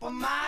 top of my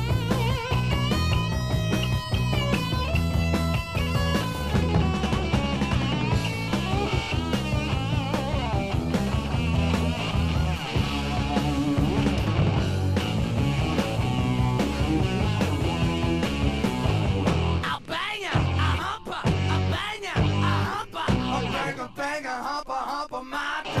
my